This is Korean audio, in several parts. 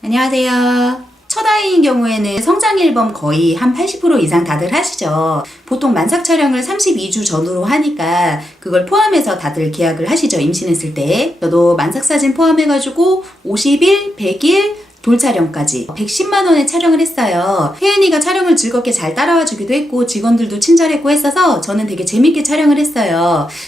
안녕하세요. 첫 아이인 경우에는 성장 앨범 거의 한 80% 이상 다들 하시죠. 보통 만삭 촬영을 32주 전후로 하니까 그걸 포함해서 다들 계약을 하시죠. 임신했을 때. 저도 만삭 사진 포함해가지고 50일, 100일, 돌 촬영까지 110만 원에 촬영을 했어요. 혜은이가 촬영을 즐겁게 잘 따라와 주기도 했고 직원들도 친절했고 했어서 저는 되게 재밌게 촬영을 했어요.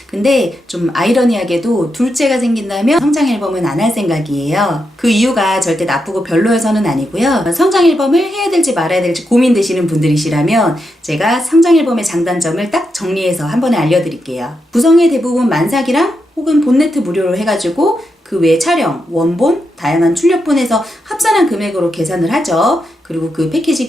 근데 좀 아이러니하게도 둘째가 생긴다면 성장 앨범은 안 할 생각이에요. 그 이유가 절대 나쁘고 별로여서는 아니고요. 성장 앨범을 해야 될지 말아야 될지 고민되시는 분들이시라면 제가 성장 앨범의 장단점을 딱 정리해서 한 번에 알려드릴게요. 구성의 대부분 만삭이랑 혹은 본네트 무료로 해가지고 그 외 촬영, 원본, 다양한 출력본에서 합산한 금액으로 계산을 하죠. 그리고 그 패키지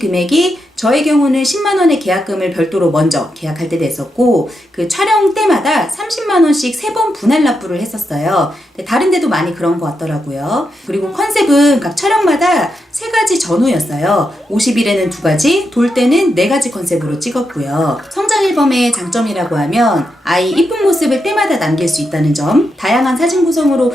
금액이 저의 경우는 10만 원의 계약금을 별도로 먼저 계약할 때 냈었고 그 촬영 때마다 30만 원씩 세 번 분할 납부를 했었어요. 다른 데도 많이 그런 것 같더라고요. 그리고 컨셉은 각 촬영마다 세 가지 전후였어요. 50일에는 두 가지, 돌 때는 네 가지 컨셉으로 찍었고요. 성장 앨범의 장점이라고 하면 아이 이쁜 모습을 때마다 남길 수 있다는 점, 다양한 사진 구성으로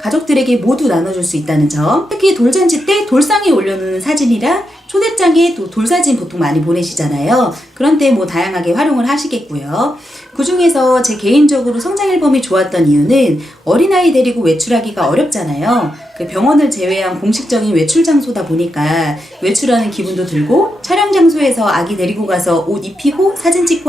가족들에게 모두 나눠줄 수 있다는 점, 특히 돌잔치 때 돌상에 올려놓는 사진이라 초대장에 또 돌사진 보통 많이 보내시잖아요. 그런 때 뭐 다양하게 활용을 하시겠고요. 그 중에서 제 개인적으로 성장 앨범이 좋았던 이유는 어린아이 데리고 외출하기가 어렵잖아요. 그 병원을 제외한 공식적인 외출 장소다 보니까 외출하는 기분도 들고 촬영 장소에서 아기 데리고 가서 옷 입히고 사진 찍고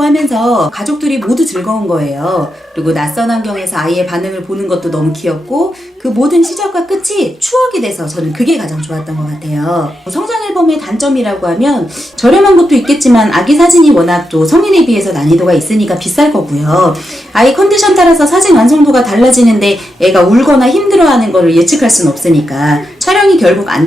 하면서 가족들이 모두 즐거운 거예요. 그리고 낯선 환경에서 아이의 반응을 보는 것도 너무 귀엽고 그 모든 시작과 끝이 추억이 돼서 저는 그게 가장 좋았던 것 같아요. 성장 앨범의 단점이라고 하면 저렴한 것도 있겠지만 아기 사진이 워낙 또 성인에 비해서 난이도가 있으니까 비쌀 거고요. 아이 컨디션 따라서 사진 완성도가 달라지는데 애가 울거나 힘들어하는 거를 예측할 수는 없으니까 촬영이 결국 안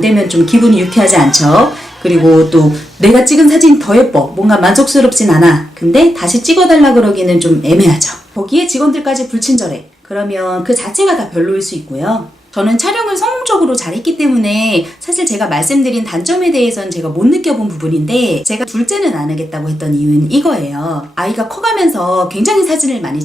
되면 좀 기분이 유쾌하지 않죠. 그리고 또 내가 찍은 사진 더 예뻐. 뭔가 만족스럽진 않아. 근데 다시 찍어달라 그러기는 좀 애매하죠. 거기에 직원들까지 불친절해. 그러면 그 자체가 다 별로일 수 있고요. 저는 촬영을 성공적으로 잘했기 때문에 사실 제가 말씀드린 단점에 대해서는 제가 못 느껴본 부분인데 제가 둘째는 안 하겠다고 했던 이유는 이거예요. 아이가 커가면서 굉장히 사진을 많이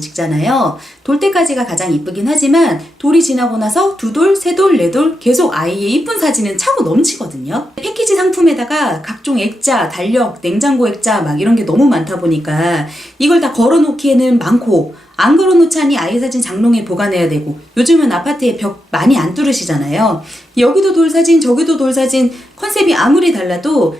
찍잖아요. 돌 때까지가 가장 이쁘긴 하지만 돌이 지나고 나서 두 돌, 세 돌, 네 돌 계속 아이의 이쁜 사진은 차고 넘치거든요. 패키지 상품에다가 각종 액자, 달력, 냉장고 액자 막 이런 게 너무 많다 보니까 이걸 다 걸어놓기에는 많고 안 걸어놓자니 아이 사진 장롱에 보관해야 되고 요즘은 아파트에 벽 많이 안 뚫으시잖아요. 여기도 돌사진 저기도 돌사진 컨셉이 아무리 달라도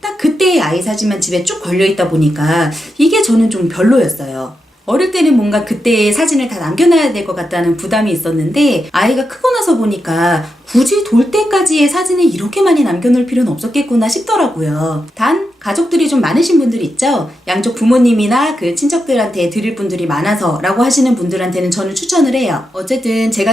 딱 그때의 아이 사진만 집에 쭉 걸려있다 보니까 이게 저는 좀 별로였어요. 어릴 때는 뭔가 그때의 사진을 다 남겨놔야 될 것 같다는 부담이 있었는데 아이가 크고 나서 보니까 굳이 돌 때까지의 사진을 이렇게 많이 남겨놓을 필요는 없었겠구나 싶더라고요. 단 가족들이 좀 많으신 분들 있죠? 양쪽 부모님이나 그 친척들한테 드릴 분들이 많아서 라고 하시는 분들한테는 저는 추천을 해요. 어쨌든 제가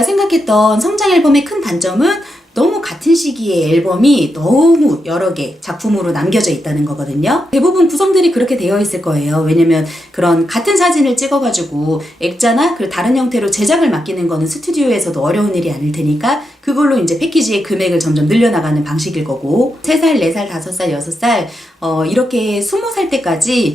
생각했던 성장 앨범의 큰 단점은 너무 같은 시기에 앨범이 너무 여러 개 작품으로 남겨져 있다는 거거든요. 대부분 구성들이 그렇게 되어 있을 거예요. 왜냐면 그런 같은 사진을 찍어가지고 액자나 그 다른 형태로 제작을 맡기는 거는 스튜디오에서도 어려운 일이 아닐 테니까 그걸로 이제 패키지의 금액을 점점 늘려나가는 방식일 거고 3살, 4살, 5살, 6살 어, 이렇게 20살 때까지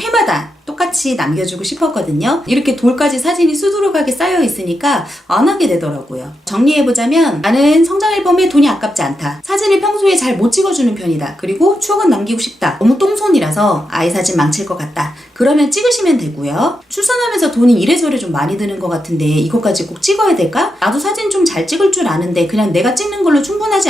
해마다 똑같이 남겨주고 싶었거든요. 이렇게 돌까지 사진이 수두룩하게 쌓여 있으니까 안 하게 되더라고요. 정리해보자면 나는 성장 앨범에 돈이 아깝지 않다. 사진을 평소에 잘 못 찍어주는 편이다. 그리고 추억은 남기고 싶다. 너무 똥손이라서 아이 사진 망칠 것 같다. 그러면 찍으시면 되고요. 출산하면서 돈이 이래저래 좀 많이 드는 것 같은데 이것까지 꼭 찍어야 될까? 나도 사진 좀 잘 찍을 줄 아는데 그냥 내가 찍는 걸로 충분하지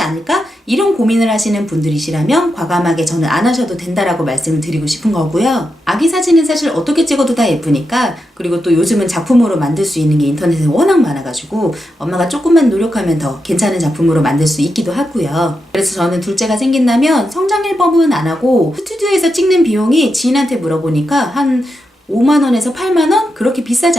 않을까? 이런 고민을 하시는 분들이시라면 과감하게 저는 안 하셔도 된다라고 말씀을 드리고 싶은 거고요. 아기 사진은 사실 어떻게 찍어도 다 예쁘니까 그리고 또 요즘은 작품으로 만들 수 있는 게 인터넷에 워낙 많아가지고 엄마가 조금만 노력하면 더 괜찮은 작품으로 만들 수 있기도 하고요. 그래서 저는 둘째가 생긴다면 성장 앨범은 안 하고 스튜디오에서 찍는 비용이 지인한테 물어보니까 한 5만원에서 8만원? 그렇게 비싸지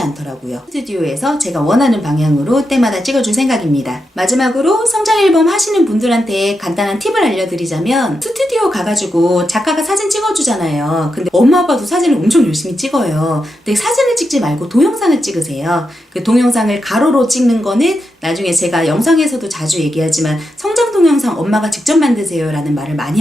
않더라고요. 스튜디오에서 제가 원하는 방향으로 때마다 찍어줄 생각입니다. 마지막으로 성장 앨범 하시는 분들한테 간단한 팁을 알려드리자면 스튜디오 가가지고 작가가 사진 찍어주잖아요. 근데 엄마 아빠도 사진을 엄청 열심히 찍어요. 근데 사진을 찍지 말고 동영상을 찍으세요. 그 동영상을 가로로 찍는 거는 나중에 제가 영상에서도 자주 얘기하지만 성장 동 동영상 엄마가 직접 만드세요라는 말을 많이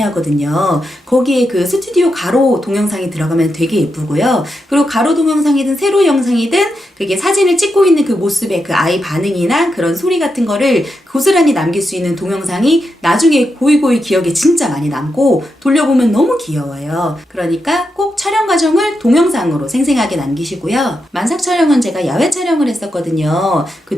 하거든요. 거기에 그 스튜디오 가로 동영상이 들어가면 되게 예쁘고요. 그리고 가로 동영상이든 세로 영상이든 그게 사진을 찍고 있는 그 모습의 그 아이 반응이나 그런 소리 같은 거를 고스란히 남길 수 있는 동영상이 나중에 고이고이 기억에 진짜 많이 남고 돌려보면 너무 귀여워요. 그러니까 꼭 촬영 과정을 동영상으로 생생하게 남기시고요. 만삭 촬영은 제가 야외 촬영을 했었거든요. 그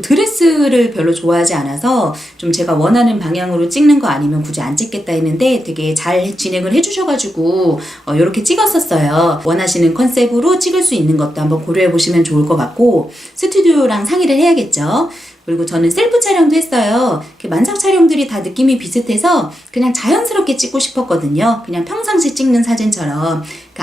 드레스를 별로 좋아하지 않아서 좀 제가 원하는 방향으로 찍는 거 아니면 굳이 안 찍겠다 했는데 되게 잘 진행을 해주셔가지고 어, 이렇게 찍었었어요. 원하시는 컨셉으로 찍을 수 있는 것도 한번 고려해 보시면 좋을 것 같고 스튜디오랑 상의를 해야겠죠. 그리고 저는 셀프 촬영도 했어요. 만삭 촬영들이 다 느낌이 비슷해서 그냥 자연스럽게 찍고 싶었거든요. 그냥 평상시 찍는 사진처럼. 그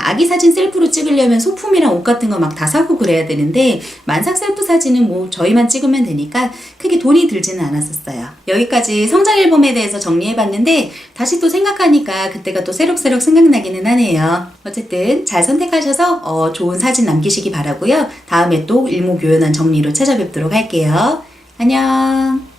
아기 사진 셀프로 찍으려면 소품이랑 옷 같은 거 막 다 사고 그래야 되는데 만삭 셀프 사진은 뭐 저희만 찍으면 되니까 크게 돈이 들지는 않았었어요. 여기까지 성장 앨범에 대해서 정리해봤는데 다시 또 생각하니까 그때가 또 새록새록 생각나기는 하네요. 어쨌든 잘 선택하셔서 어, 좋은 사진 남기시기 바라고요. 다음에 또 일목요연한 정리로 찾아뵙도록 할게요. 안녕.